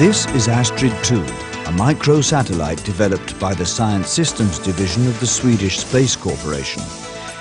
This is Astrid 2, a microsatellite developed by the Science Systems Division of the Swedish Space Corporation.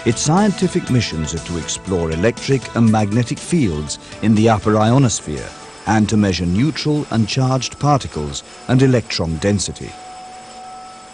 Its scientific missions are to explore electric and magnetic fields in the upper ionosphere and to measure neutral and charged particles and electron density.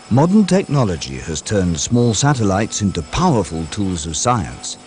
Modern technology has turned small satellites into powerful tools of science.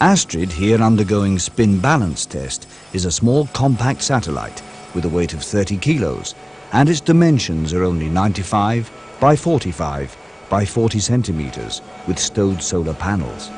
Astrid, here undergoing spin balance test, is a small compact satellite with a weight of 30 kilos and its dimensions are only 95 by 45 by 40 centimeters with stowed solar panels.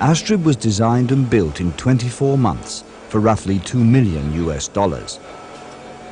Astrid was designed and built in 24 months for roughly 2 million US dollars.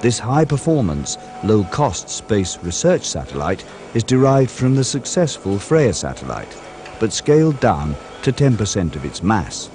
This high-performance, low-cost space research satellite is derived from the successful Freja satellite, but scaled down to 10% of its mass.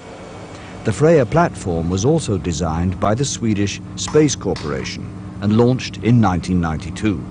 The Freja platform was also designed by the Swedish Space Corporation and launched in 1992.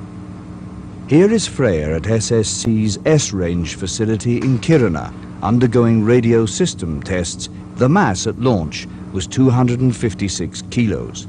Here is Freja at SSC's Esrange facility in Kiruna, undergoing radio system tests. The mass at launch was 256 kilos.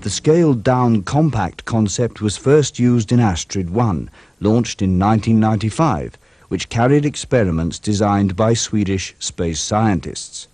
The scaled-down compact concept was first used in Astrid 1, launched in 1995, which carried experiments designed by Swedish space scientists.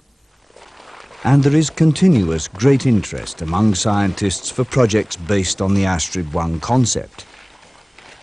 And there is continuous great interest among scientists for projects based on the Astrid 1 concept.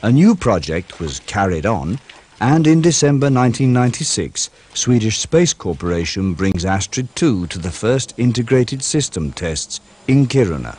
A new project was carried on, and in December 1996, Swedish Space Corporation brings Astrid 2 to the first integrated system tests in Kiruna.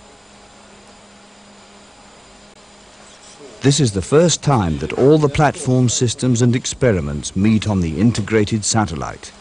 This is the first time that all the platform systems and experiments meet on the integrated satellite.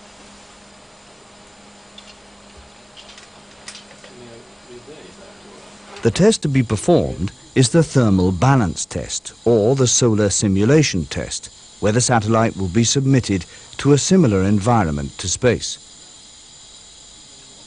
The test to be performed is the thermal balance test or the solar simulation test, where the satellite will be submitted to a similar environment to space.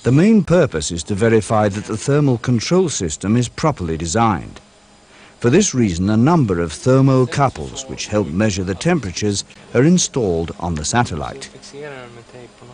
The main purpose is to verify that the thermal control system is properly designed. For this reason, a number of thermocouples, which help measure the temperatures, are installed on the satellite.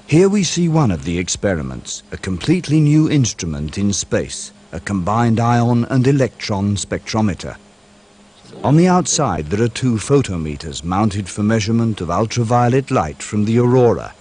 Here we see one of the experiments, a completely new instrument in space, a combined ion and electron spectrometer. On the outside there are two photometers mounted for measurement of ultraviolet light from the aurora.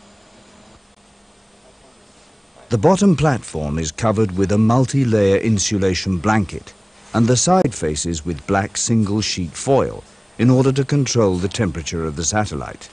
The bottom platform is covered with a multi-layer insulation blanket and the side faces with black single sheet foil in order to control the temperature of the satellite.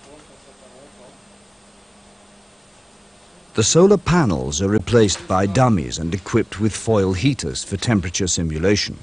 The solar panels are replaced by dummies and equipped with foil heaters for temperature simulation.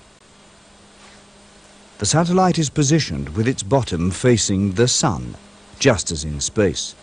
The satellite is positioned with its bottom facing the sun, just as in space.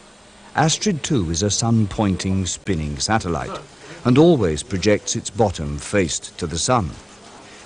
Astrid 2 is a sun-pointing spinning satellite and always projects its bottom faced to the sun.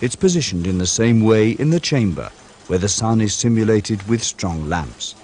It's positioned in the same way in the chamber, where the sun is simulated with strong lamps.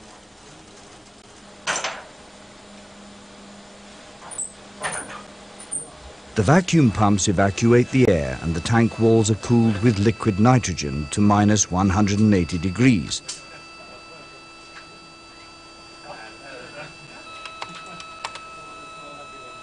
The vacuum pumps evacuate the air and the tank walls are cooled with liquid nitrogen to minus 180 degrees.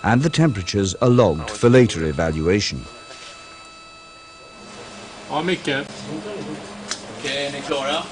And the temperatures are logged for later evaluation. Ja, Micke. Okej, är ni klara?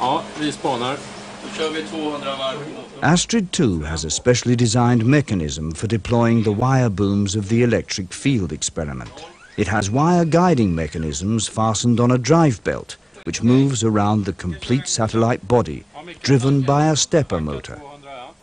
Ja, vi spanar. Då kör vi 200 varv. Astrid 2 has a specially designed mechanism for deploying the wire booms of the electric field experiment. It has wire guiding mechanisms fastened on a drive belt, which moves around the complete satellite body, driven by a stepper motor.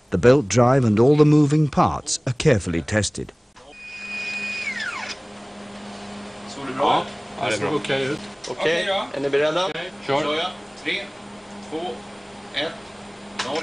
The belt drive and all the moving parts are carefully tested. Såg det bra ut? Ja, det ser okej ut. Okej, är ni beredda? Okej, Kör kör. jag. 3, 2, 1, 0.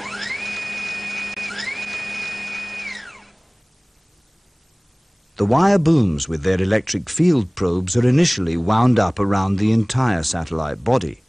The wire booms with their electric field probes are initially wound up around the entire satellite body.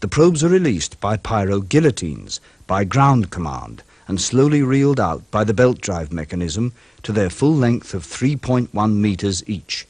The probes are released by pyro guillotines, by ground command, and slowly reeled out by the belt drive mechanism to their full length of 3.1 meters each.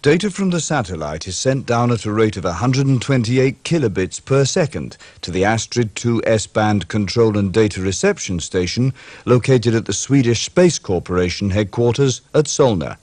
Data from the satellite is sent down at a rate of 128 kilobits per second to the Astrid 2 S-band control and data reception station located at the Swedish Space Corporation headquarters at Solna.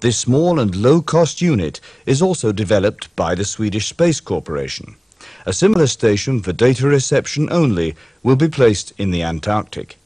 This small and low-cost unit is also developed by the Swedish Space Corporation. A similar station for data reception only will be placed in the Antarctic.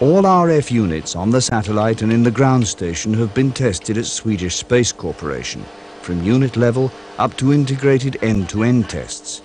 All RF units on the satellite and in the ground station have been tested at Swedish Space Corporation, from unit level up to integrated end-to-end -end tests.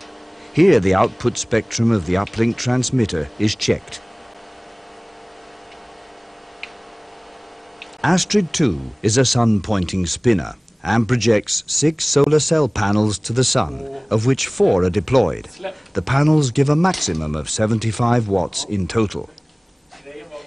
Here the output spectrum of the uplink transmitter is checked. Astrid 2 is a sun-pointing spinner and projects six solar cell panels to the sun, of which four are deployed. The panels give a maximum of 75 watts in total.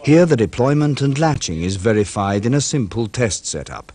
Here the deployment and latching is verified in a simple test setup.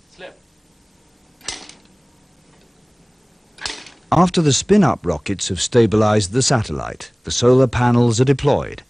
After the spin-up rockets have stabilized the satellite, the solar panels are deployed.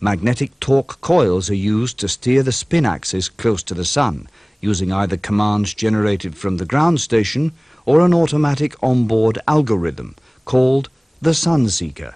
Magnetic torque coils are used to steer the spin axis close to the sun, using either commands generated from the ground station or an automatic onboard algorithm called the Sunseeker.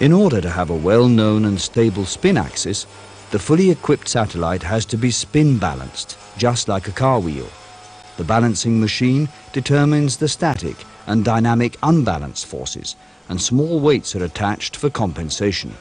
In order to have a well-known and stable spin axis, the fully equipped satellite has to be spin balanced, just like a car wheel. The balancing machine determines the static and dynamic unbalance forces, and small weights are attached for compensation.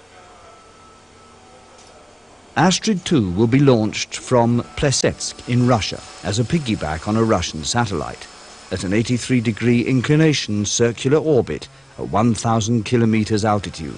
Astrid 2 will be launched from Plesetsk in Russia as a piggyback on a Russian satellite at an 83 degree inclination circular orbit at 1000 kilometers altitude.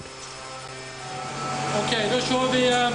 Okej, då kör vi eh,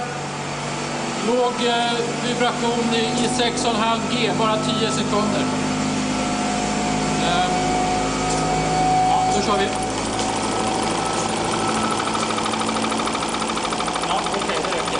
låg eh, vibration i, i 6,5 G, bara 10 sekunder. Eh, ja, då kör vi. Ja, okej, det räcker.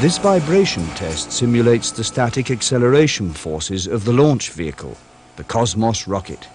This vibration test simulates the static acceleration forces of the launch vehicle, the Cosmos rocket.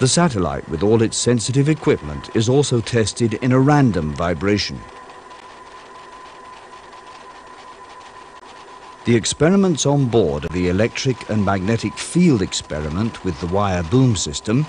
The satellite, with all its sensitive equipment, is also tested in a random vibration. The experiments on board are the electric and magnetic field experiment with the wire boom system,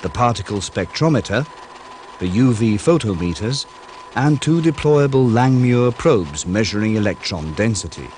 the particle spectrometer, the UV photometers, and two deployable Langmuir probes measuring electron density.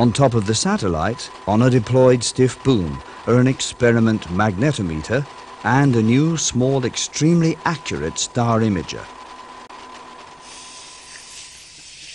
On top of the satellite, on a deployed stiff boom, are an experiment magnetometer and a new, small, extremely accurate star imager.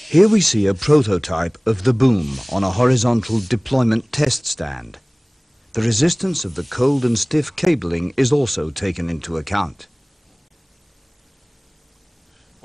Here we see a prototype of the boom on a horizontal deployment test stand. The resistance of the cold and stiff cabling is also taken into account.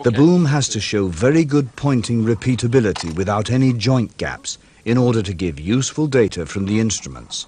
The boom has to show very good pointing repeatability without any joint gaps in order to give useful data from the instruments.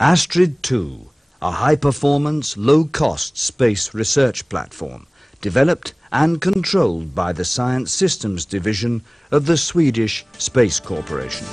Astrid 2, a high-performance, low-cost space research platform developed and controlled by the Science Systems Division of the Swedish Space Corporation.